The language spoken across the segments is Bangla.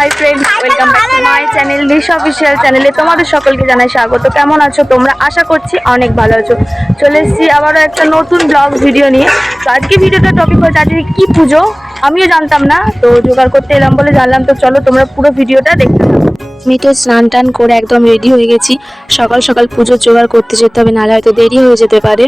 Hi friends welcome back to my channel Dish official চ্যানেলে তোমাদের সকলকে জানাই স্বাগত। কেমন আছো? তোমরা আশা করছি অনেক ভালো আছো। চলে এসেছি আবারও একটা নতুন ব্লগ ভিডিও নিয়ে। তো আজকে ভিডিওটা টপিক হচ্ছে আজকে কি পুজো? আমিও জানতাম না তো জোগাড় করতে এলাম বলে জানলাম। তো চলো তোমরা পুরো ভিডিওটা দেখতে থাকো। আমি তো স্নান টান করে একদম রেডি হয়ে গেছি। সকাল সকাল পুজোর জোগাড় করতে যেতে হবে নাহলে হয়তো দেরি হয়ে যেতে পারে।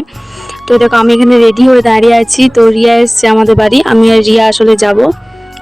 তো দেখো আমি এখানে রেডি হয়ে দাঁড়িয়ে আছি। তো রিয়া এসছে আমাদের বাড়ি। আমি আর রিয়া আসলে যাব।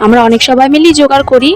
আমরা অনেক সবাই মিলেই জোগাড় করি।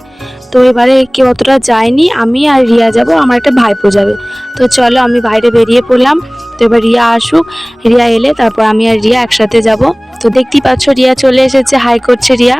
তো এবারে কেউ অতটা যায়নি, আমি আর রিয়া যাব, আমার একটা ভাইপো যাবে। তো চলো আমি বাইরে বেরিয়ে পড়লাম, তো এবার রিয়া আসুক। রিয়া এলে তারপর আমি আর রিয়া একসাথে যাব। তো দেখতেই পাচ্ছ রিয়া চলে এসেছে, হাই করছে রিয়া।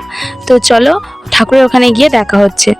তো চলো ঠাকুরের ওখানে গিয়ে দেখা হচ্ছে।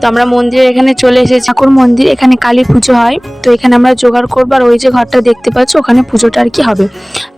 তো আমরা মন্দিরের এখানে চলে এসেছি। ঠাকুর মন্দির, এখানে কালী পুজো হয়। তো এখানে আমরা জোগাড় করব আর ওই যে ঘরটা দেখতে পাচ্ছ, ওখানে পুজোটা আর কি হবে।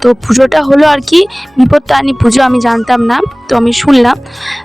তো পুজোটা হলো আর কি বিপত্তারিণী পুজো, আমি জানতাম না, তো আমি শুনলাম।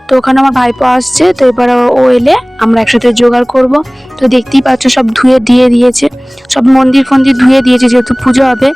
তো ওখানে আমার ভাইপো আসছে, তো এবার ও এলে আমরা একসাথে জোগাড় করব। তো দেখতেই পাচ্ছ সব ধুয়ে দিয়ে দিয়েছে। সব মন্দির ফন্দির ধুয়ে দিয়েছে, যেহেতু পুজো হবে।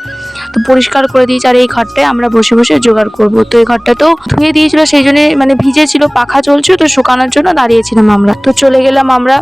তো পরিষ্কার করে দিয়েছে আর এই ঘরটায় আমরা বসে বসে জোগাড় করব। তো এই ঘরটা তো ধুয়ে দিয়েছিল, সেই জন্য মানে ভিজে ছিল পাখা চলছিল, তো শুকানোর জন্য দাঁড়িয়েছিলাম আমরা। তো চলে গেলাম আমরা।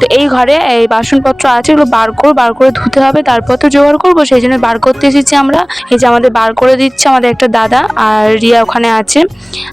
তো এই ঘরে এই বাসনপত্র আছে এগুলো বার করে বার করে ধুতে হবে, তারপর তো জোগাড় করব। সেই জন্য বার করতে এসেছি আমরা। এই যে আমাদের বার করে দিচ্ছে আমাদের একটা দাদা আর রিয়া ওখানে আছে।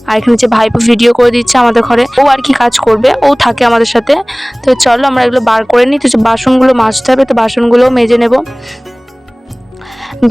আর এখানে হচ্ছে ভাইপো ভিডিও করে দিচ্ছে আমাদের ঘরে। ও আর কি কাজ করবে? ও থাকে আমাদের সাথে। তো চলো আমরা এগুলো বার করে নিই। তো বাসনগুলো মাজতে হবে, তো বাসনগুলোও মেজে নেব।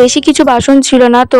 বেশি কিছু বাসন ছিল না, তো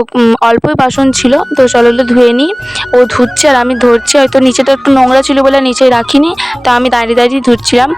অল্পই বাসন ছিল। তো চলো ধুয়ে নিই। ও ধুচ্ছে আর আমি ধরছি, হয়তো নিচে তো একটু নোংরা ছিল বলে নিচে রাখিনি, তো আমি দাঁড়িয়ে দাঁড়িয়ে ধুচ্ছিলাম।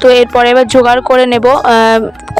তো এরপরে এবার জোগাড় করে নেব।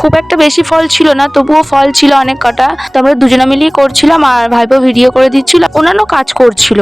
খুব একটা বেশি ফল ছিল না, তবুও ফল ছিল অনেক কটা। তো আমরা দুজনে মিলিয়ে করছিলাম আর ভাইপো ভিডিও করে দিচ্ছিল, অন্যান্য কাজ করছিল।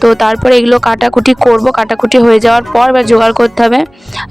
তো তারপরে এগুলো কাটাকুটি করব, কাটাকুটি হয়ে যাওয়ার পর এবার জোগাড় করতে হবে।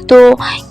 তো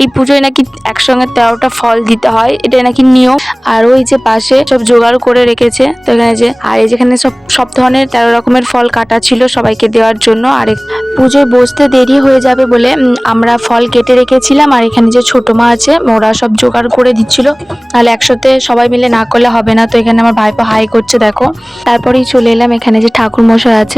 এই পুজোয় নাকি একসঙ্গে তেরোটা ফল দিতে হয় এটা নাকি নিয়ম। আর ওই যে পাশে সব জোগাড় করে রেখেছে। তো এখানে যে, আর এই যেখানে সব সব ধরনের তেরো রকমের ফল কাটা ছিল সবাইকে দেওয়ার জন্য। আর পুজোয় বসতে দেরি হয়ে যাবে বলে আমরা ফল কেটে রেখেছিলাম। আর এখানে যে ছোটো মা আছে, ওরা সব জোগাড় করে দিচ্ছিল। তাহলে একসাথে সবাই মিলে না করলে হবে না। তো এখানে আমার ভাইপো হাই করছে, দেখো। তারপরেই চলে এলাম এখানে যে ঠাকুরমশাই আছে।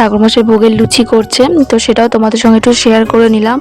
ঠাকুরমশাই ভোগের লুচি করছে। তো সেটাও তোমাদের সঙ্গে একটু শেয়ার করে নিলাম।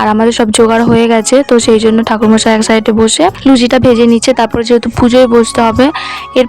আর আমাদের সব জোগাড় হয়ে গেছে। তো সেই জন্য ঠাকুরমশাই এক সাইডে বসে লুচিটা ভেজে নিচ্ছে। তারপরে যেহেতু পুজোয় বসতে হবে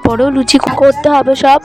এরপরেও লুচি করতে হবে সব।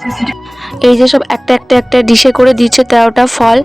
এই যে সব একটা একটা একটা ডিশে করে দিচ্ছে তেরোটা ফল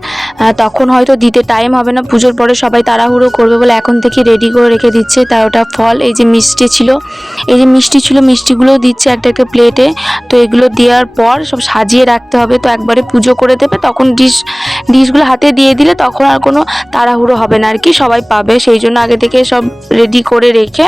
তখন হয়তো দিতে টাইম হবে না, পুজোর পরে সবাই তাড়াহুড়ো করবে বলে এখন থেকে রেডি করে রেখে দিচ্ছে তেরোটা ফল। এই যে মিষ্টি ছিল, এই যে মিষ্টি ছিল, মিষ্টিগুলোও দিচ্ছে একটা একটা প্লেটে তো এগুলো দেওয়ার পর সব সাজিয়ে রাখতে হবে। তো একবারে পুজো করে দেবে, তখন ডিশ ডিশগুলো হাতে দিয়ে দিলে তখন আর কোনো তাড়াহুড়ো হবে না আর কি, সবাই পাবে। সেই জন্য আগে থেকে সব রেডি করে রেখে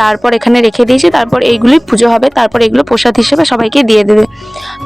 তারপর এখানে রেখে দিয়েছি, তারপর এইগুলোই পুজো হবে। তারপর এগুলো প্রসাদ হিসেবে সবাইকে দিয়ে দেবে।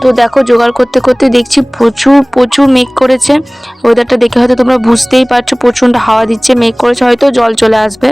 তো দেখো, জোগাড় করতে করতে দেখছি প্রচুর প্রচুর মেঘ করেছে। ওয়েদারটা দেখে হয়তো তোমরা বুঝতেই পারছ, প্রচণ্ড হাওয়া দিচ্ছে, মেঘ করেছে, হয়তো জল চলে আসবে।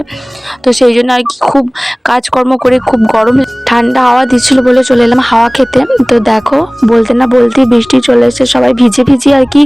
তো সেই জন্য আর কি খুব কাজকর্ম করে, খুব গরম ঠান্ডা হাওয়া দিচ্ছিল বলে চলে এলাম হাওয়া খেতে। তো দেখো বলতে না বলতেই বৃষ্টি চলে এসেছে সবাই ভিজে ভিজে আর কি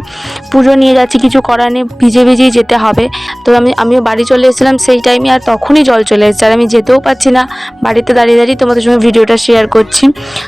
পুজো নিয়ে যাচ্ছি কিছু করার নেই ভিজে ভিজেই যেতে হবে। তো আমি আমিও বাড়ি চলে এসেছিলাম সেই টাইমে আর তখনই জল চলে এসেছে আর আমি যেতেও পারছি না। বাড়িতে দাঁড়িয়ে দাঁড়িয়ে তোমাদের সঙ্গে ভিডিওটা শেয়ার করছি।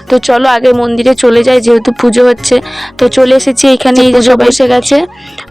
তো চলো আগে মন্দিরে চলে যাই যেহেতু পুজো হচ্ছে। তো চলে এসেছি এখানে এই যে সবাই এসে গেছে।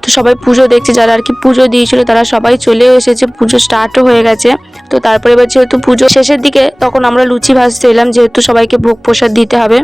তো সবাই পুজো দেখছে যারা আর কি পুজো দিয়েছিল তারা সবাই চলেও এসেছে পুজো স্টার্টও হয়ে গেছে। তো তারপরে এবার যেহেতু পুজো শেষের দিকে তখন আমরা লুচি ভাজতে এলাম যেহেতু সবাইকে ভোগ প্রসাদ দিতে হবে।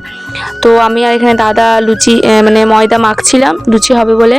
তো আমি আর এখানে দাদা, লুচি মানে ময়দা মাখছিলাম, লুচি হবে বলে।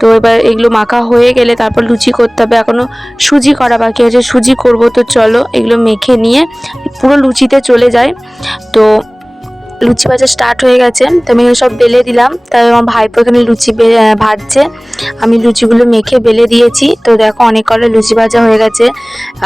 তো এবার এগুলো মাখা হয়ে গেলে তারপর লুচি করতে হবে। এখনও সুজি করা বাকি আছে, সুজি করব তো চলো। এগুলো মেখে নিয়ে পুরো লুচিতে চলে যায় তো লুচি ভাজা স্টার্ট হয়ে গেছে। তো আমি সব বেলে দিলাম। তাই আমার ভাইপো এখানে লুচি ভাজছে। আমি লুচিগুলো মেখে বেলে দিয়েছি। তো দেখো অনেক কটা লুচি ভাজা হয়ে গেছে।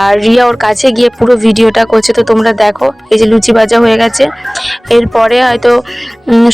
আর রিয়া ওর কাছে গিয়ে পুরো ভিডিওটা করছে। তো তোমরা দেখো, এই যে লুচি ভাজা হয়ে গেছে। এরপরে হয়তো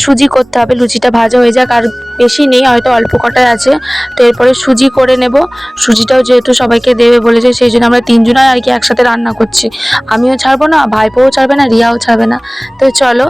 সুজি করতে হবে। লুচিটা ভাজা হয়ে যাক। আর বেশি নেই, হয়তো অল্প কটাই আছে। তো এরপরে সুজি করে নেব। সুজিটাও যেহেতু সবাইকে দেবে বলেছে, সেই জন্য আমরা তিনজনাই আর কি একসাথে রান্না করছি। আমিও ছাড়বো না, ভাইপোও ছাড়বে না, রিয়াও ছাড়বে না। তো চলো,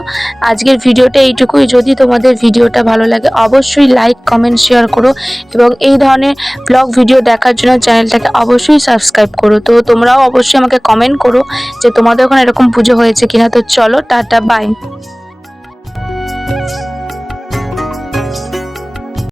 আজকের ভিডিওটা এইটুকুই। যদি তোমাদের ভিডিওটা ভালো লাগে, অবশ্যই লাইক কমেন্ট শেয়ার করো এবং এই ধরনের ব্লগ ভিডিও দেখার জন্য চ্যানেলটাকে অবশ্যই সাবস্ক্রাইব করো। তো তোমরাও অবশ্যই আমাকে কমেন্ট করো যে তোমাদের ওখানে এরকম পুজো হয়েছে কিনা। তো চলো, টাটা বাই